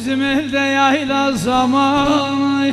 Bizim elde yayla zaman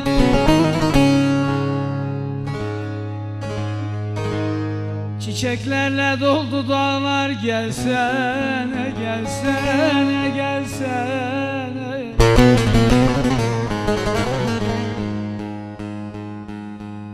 Çiçeklerle doldu dağlar gelsene gelsene gelsene.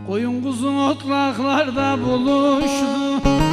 Koyun kuzun otlaklarda buluştu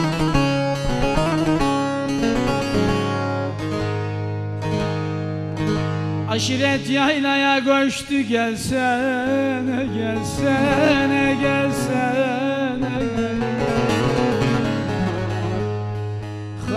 Aşiret yaylaya göçtü gelsene gelsene gelsene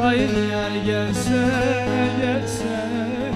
Hayır yar gelsene gelsene.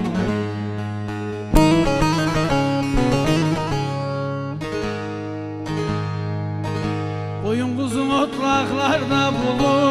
Koyun kuzum otlaklarda buluştu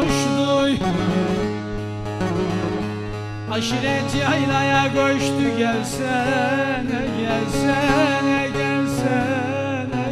Aşiret yaylaya göçtü gelsene gelsene gelsene.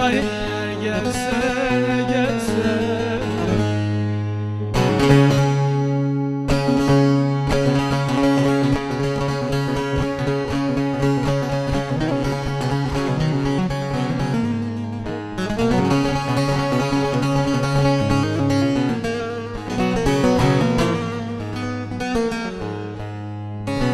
Hayır gelsene gelsene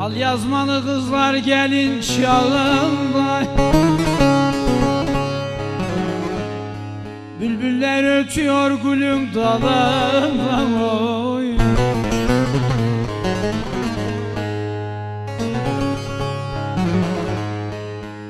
Al yazmalı kızlar gelin çağında Bülbüller ötüyor gülüm dalında oy.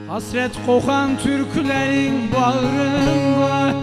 Hasret kokan türkülerin bağrında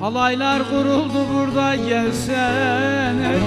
Halaylar kuruldu burada gelsene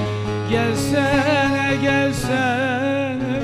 Gelsene gelsene.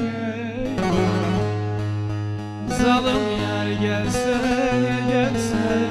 Zalim yer gelsene gelsene.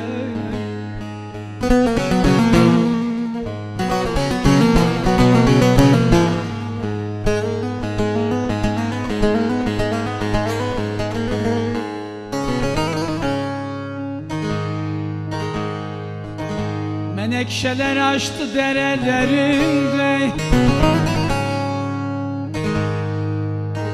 Menekşeler açtı derelerinde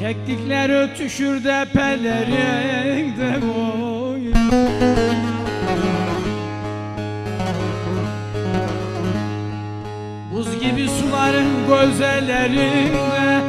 Keklikler ötüşür depelerinde oy Buz gibi suların gözelerinde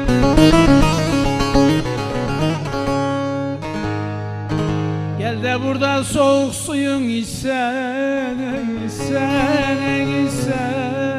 Gel de burada soğuk suyun içsene, içsene, içsene